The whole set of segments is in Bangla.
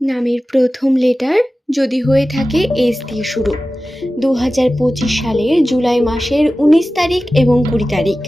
নামের প্রথম লেটার যদি হয়ে থাকে এস দিয়ে শুরু। দু হাজার পঁচিশ সালের জুলাই মাসের উনিশ তারিখ এবং কুড়ি তারিখ।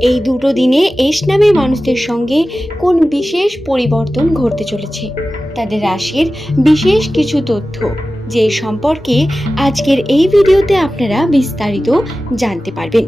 এই দুটো দিনে এস নামের মানুষদের সঙ্গে কোন বিশেষ পরিবর্তন ঘটতে চলেছে? তাদের রাশির বিশেষ কিছু তথ্য যে সম্পর্কে আজকের এই ভিডিওতে আপনারা বিস্তারিত জানতে পারবেন।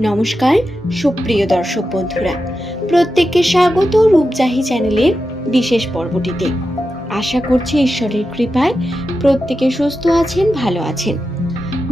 নমস্কার, সুপ্রিয় দর্শক বন্ধুরা। প্রত্যেককে স্বাগত রূপজাহি চ্যানেলের বিশেষ পর্বটিতে। আশা করছি ঈশ্বরের কৃপায় প্রত্যেকে সুস্থ আছেন, ভালো আছেন।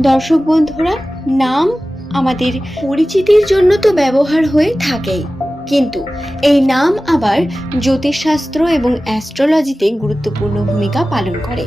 দর্শক বন্ধুরা, নাম আমাদের পরিচিতির জন্য তো ব্যবহার হয়ে থাকেই। কিন্তু এই নাম আবার জ্যোতিষশাস্ত্র এবং অ্যাস্ট্রোলজিতে গুরুত্বপূর্ণ ভূমিকা পালন করে।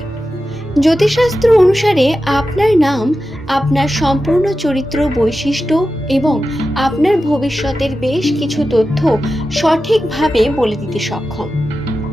জ্যোতিষশাস্ত্র অনুসারে আপনার নাম, আপনার সম্পূর্ণ চরিত্র বৈশিষ্ট্য এবং আপনার ভবিষ্যতের বেশ কিছু তথ্য সঠিকভাবে বলে দিতে সক্ষম।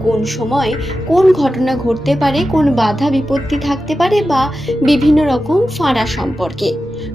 কোন সময় কোন ঘটনা ঘটতে পারে, কোন বাধা বিপত্তি থাকতে পারে বা বিভিন্ন রকম ফাঁড়া সম্পর্কে,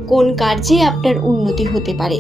কোন কার্যে আপনার উন্নতি হতে পারে।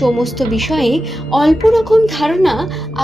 সমস্ত বিষয়ে অল্প রকম ধারণা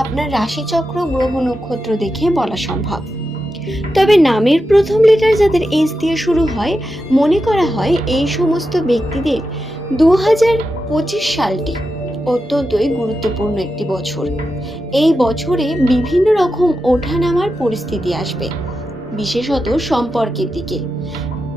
আপনার রাশিচক্র গ্রহ নক্ষত্র দেখে বলা সম্ভব। তবে নামের প্রথম লেটার যাদের এস দিয়ে শুরু হয়, মনে করা হয় এই সমস্ত ব্যক্তিদের দু হাজার পঁচিশ সালটি অত্যন্তই গুরুত্বপূর্ণ একটি বছর। এই বছরে বিভিন্ন রকম ওঠানামার পরিস্থিতি আসবে, বিশেষত সম্পর্কের দিকে।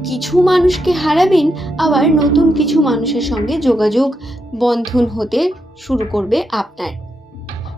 কিছু মানুষকে হারাবেন, আবার নতুন কিছু মানুষের সঙ্গে যোগাযোগ বন্ধন হতে শুরু করবে আপনার।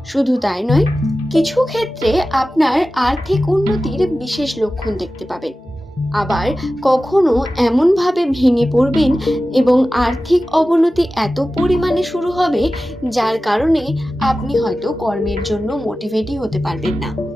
শুধু তাই নয়, কিছু ক্ষেত্রে আপনার আর্থিক উন্নতির বিশেষ লক্ষণ দেখতে পাবেন। আবার কখনো এমনভাবে ভেঙে পড়বেন এবং আর্থিক অবনতি এত পরিমাণে শুরু হবে যার কারণে আপনি হয়তো কর্মের জন্য মোটিভেটই হতে পারবেন না।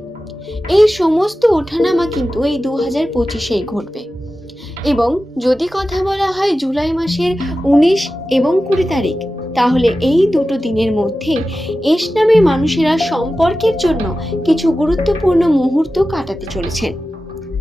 এই সমস্ত ওঠানামা কিন্তু এই দু হাজার পঁচিশেই ঘটবে। এবং যদি কথা বলা হয় জুলাই মাসের উনিশ এবং কুড়ি তারিখ, তাহলে এই দুটো দিনের মধ্যে এস নামের মানুষেরা সম্পর্কের জন্য কিছু গুরুত্বপূর্ণ মুহূর্ত কাটাতে চলেছেন।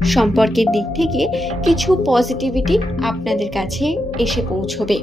সম্পর্কের দিক থেকে কিছু পজিটিভিটি আপনাদের কাছে এসে পৌঁছবে।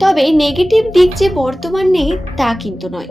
তবে নেগেটিভ দিক যে বর্তমান নেই, তা কিন্তু নয়।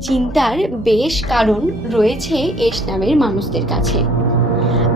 চিন্তার বেশ কারণ রয়েছে এস নামের মানুষদের কাছে।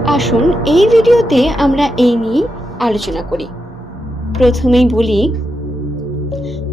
আসুন এই ভিডিওতে আমরা এই নিয়ে আলোচনা করি। প্রথমেই বলি,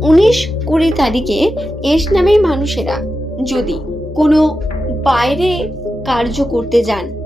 উনিশ কুড়ি তারিখে এস নামের মানুষেরা যদি কোনো বাইরে কার্য করতে যান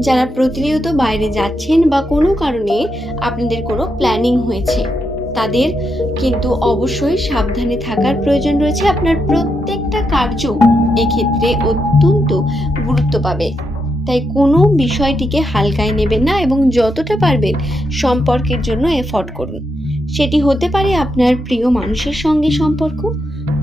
যারা প্রতিনিয়ত বাইরে যাচ্ছেন বা কোনো কারণে আপনাদের কোনো প্ল্যানিং হয়েছে, তাদের কিন্তু অবশ্যই সাবধানে থাকার প্রয়োজন রয়েছে। আপনার প্রত্যেকটা কার্য এক্ষেত্রে অত্যন্ত গুরুত্ব পাবে। তাই কোনো বিষয়টিকে হালকায় নেবেন না এবং যতটা পারবেন সম্পর্কের জন্য এফর্ট করুন। সেটি হতে পারে আপনার প্রিয় মানুষের সঙ্গে সম্পর্ক,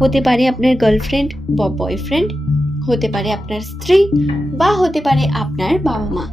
হতে পারে আপনার গার্লফ্রেন্ড বা বয়ফ্রেন্ড হতে পারে আপনার স্ত্রী বা হতে পারে আপনার বাবা মা।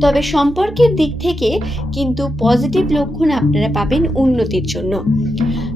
তবে সম্পর্কের দিক থেকে কিন্তু পজিটিভ লক্ষণ আপনারা পাবেন উন্নতির জন্য।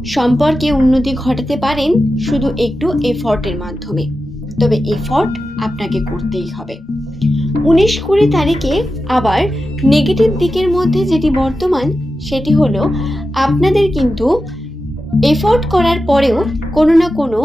সম্পর্কে উন্নতি ঘটাতে পারেন শুধু একটু এফর্টের মাধ্যমে। তবে এফর্ট আপনাকে করতেই হবে। উনিশ কুড়ি তারিখে আবার নেগেটিভ দিকের মধ্যে যেটি বর্তমান, সেটি হলো আপনাদের কিন্তু এফোর্ট করার পরেও কোনো না কোনো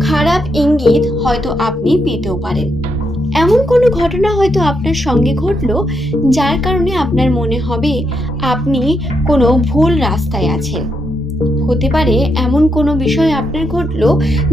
খারাপ ইঙ্গিত হয়তো আপনি পেতেও পারেন। এমন কোনো ঘটনা হয়তো আপনার সঙ্গে ঘটল, যার কারণে আপনার মনে হবে আপনি কোনো ভুল রাস্তায় আছেন। হতে পারে এমন কোনো বিষয় আপনার ঘটল,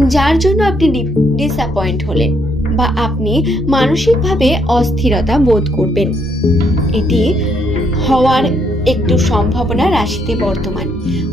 যার জন্য আপনি ডিসঅ্যাপয়েন্ট হলেন বা আপনি মানসিকভাবে অস্থিরতা বোধ করবেন। এটি হওয়ার একটু সম্ভাবনা রাশিতে বর্তমান।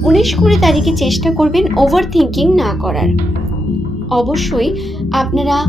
উনিশ কুড়ি তারিখে চেষ্টা করবেন ওভার থিঙ্কিং না করার। অবশ্যই আপনারা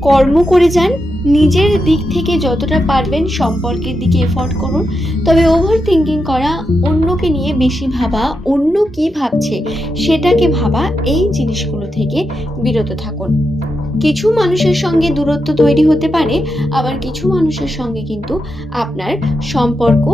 কর্ম করে যান, নিজের দিক থেকে যতটা পারবেন সম্পর্কের দিকে এফোর্ট করুন। তবে ওভার থিঙ্কিং করা অন্যকে নিয়ে বেশি ভাবা, অন্য কি ভাবছে সেটাকে ভাবা, এই জিনিসগুলো থেকে বিরত থাকুন। কিছু মানুষের সঙ্গে দূরত্ব তৈরি হতে পারে, আবার কিছু মানুষের সঙ্গে কিন্তু আপনার সম্পর্ক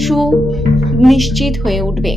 সুনিশ্চিত হয়ে উঠবে।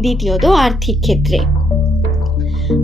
দ্বিতীয়ত, আর্থিক ক্ষেত্রে।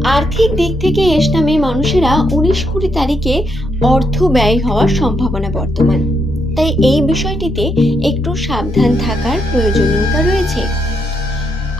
আর্থিক দিক থেকে এস নামে মানুষেরা উনিশ কুড়ি তারিখে অর্থ ব্যয় হওয়ার সম্ভাবনা বর্তমান। তাই এই বিষয়টিতে একটু সাবধান থাকার প্রয়োজনীয়তা রয়েছে।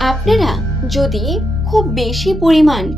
আপনারা যদি খুব বেশি পরিমাণ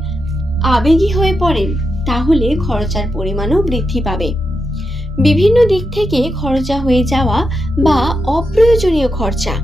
আবেগী হয়ে পড়েন তাহলে খরচার পরিমাণও বৃদ্ধি পাবে। বিভিন্ন দিক থেকে খরচা হয়ে যাওয়া বা অপ্রয়োজনীয় খরচা,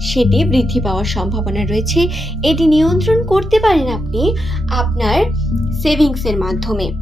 সেটি বৃদ্ধি পাওয়ার সম্ভাবনা রয়েছে। এটি নিয়ন্ত্রণ করতে পারেন আপনি আপনার সেভিংসের মাধ্যমে।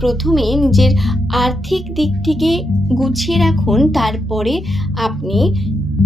প্রথমে নিজের আর্থিক দিক থেকে গুছিয়ে রাখুন, তারপরে আপনি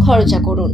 খরচা করুন।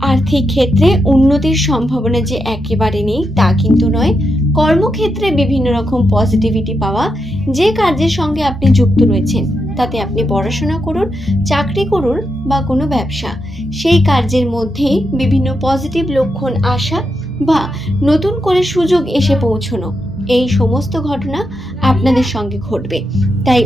আর্থিক ক্ষেত্রে উন্নতির সম্ভাবনা যে একেবারে নেই, তা কিন্তু নয়। কর্মক্ষেত্রে বিভিন্ন রকম পজিটিভিটি পাওয়া, যে কাজের সঙ্গে আপনি যুক্ত রয়েছেন, তাতে আপনি পড়াশোনা করুন, চাকরি করুন বা কোনো ব্যবসা। সেই কার্যের মধ্যেই বিভিন্ন পজিটিভ লক্ষণ আসা বা নতুন করে সুযোগ এসে পৌঁছনো, এই সমস্ত ঘটনা আপনাদের সঙ্গে ঘটবে। তাই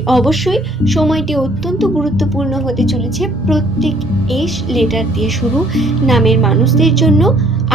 অবশ্যই সময়টি অত্যন্ত গুরুত্বপূর্ণ হতে চলেছে। প্রত্যেক এস লেটার দিয়ে শুরু, নামের মানুষদের জন্য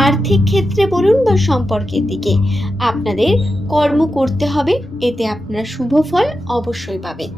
আর্থিক ক্ষেত্রে বলুন বা সম্পর্কের দিকে, আপনাদের কর্ম করতে হবে, এতে আপনারা শুভ ফল অবশ্যই পাবেন।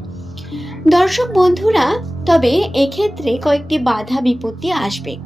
দর্শক বন্ধুরা, তবে এক্ষেত্রে কয়েকটি বাধা বিপত্তি আসবে।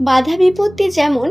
বাধা বিপত্তি যেমন,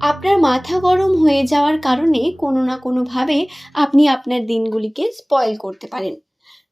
আপনার মাথা গরম হয়ে যাওয়ার কারণে কোনো না কোনোভাবে আপনি আপনার দিনগুলিকে স্পয়েল করতে পারেন।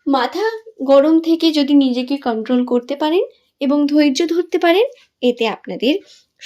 মাথা গরম থেকে যদি নিজেকে কন্ট্রোল করতে পারেন এবং ধৈর্য ধরতে পারেন, এতে আপনাদের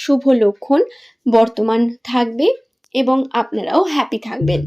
শুভ লক্ষণ বর্তমান থাকবে এবং আপনারাও হ্যাপি থাকবেন।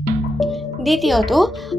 দ্বিতীয়ত,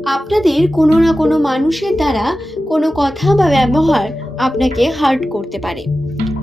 আপনাদের কোনো না কোনো মানুষের দ্বারা কোনো কথা বা ব্যবহার আপনাকে হার্ট করতে পারে।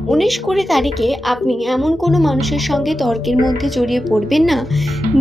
উনিশ কুড়ি তারিখে আপনি এমন কোনো মানুষের সঙ্গে তর্কের মধ্যে জড়িয়ে পড়বেন না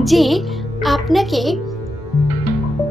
যে আপনাকে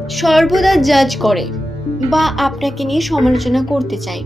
সর্বদা জাজ করে বা আপনাকে নিয়ে সমালোচনা করতে চায়।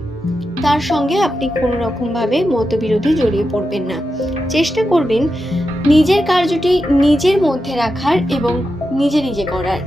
তার সঙ্গে আপনি কোনো রকমভাবে মতবিরোধে জড়িয়ে পড়বেন না। চেষ্টা করবেন নিজের কার্যটি নিজের মধ্যে রাখার এবং নিজে নিজে করার।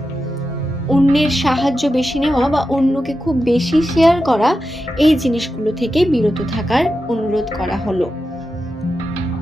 অন্যের সাহায্য বেশি নেওয়া বা অন্যকে খুব বেশি শেয়ার করা এই জিনিসগুলো থেকে বিরত থাকার অনুরোধ করা হলো।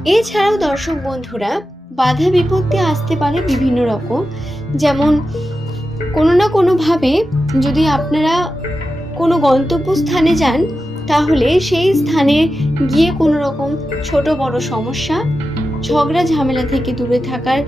এছাড়াও দর্শক বন্ধুরা, বাধা বিপত্তি আসতে পারে বিভিন্ন রকম। যেমন কোনো না কোনোভাবে যদি আপনারা কোনো গন্তব্যস্থানে যান তাহলে সেই স্থানে গিয়ে কোনো রকম ছোট বড় সমস্যা, ঝগড়া ঝামেলা থেকে দূরে থাকার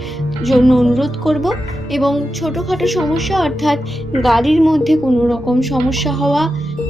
জন্য অনুরোধ করব এবং ছোটোখাটো সমস্যা অর্থাৎ গাড়ির মধ্যে কোনো রকম সমস্যা হওয়া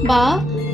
বা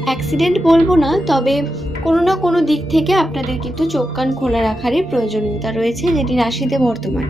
অ্যাক্সিডেন্ট বলব না, তবে কোনো না কোনো দিক থেকে আপনাদের কিন্তু চোখ কান খোলা রাখারই প্রয়োজনীয়তা রয়েছে, যেটি রাশিতে বর্তমান।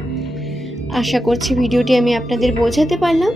আশা করছি ভিডিওটি আমি আপনাদের বোঝাতে পারলাম।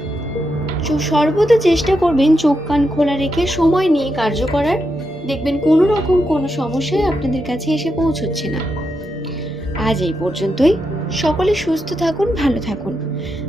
সর্বদা চেষ্টা করবেন চোখ কান খোলা রেখে সময় নিয়ে কার্য করার। দেখবেন কোনো রকম কোনো সমস্যাই আপনাদের কাছে এসে পৌঁছচ্ছে না। আজ এই পর্যন্তই। সকলে সুস্থ থাকুন, ভালো থাকুন।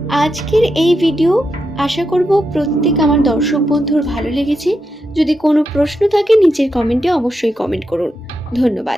আজকের এই ভিডিও আশা করব প্রত্যেক আমার দর্শক বন্ধুর ভালো লেগেছে। যদি কোনো প্রশ্ন থাকে, নিচের কমেন্টে অবশ্যই কমেন্ট করুন। ধন্যবাদ।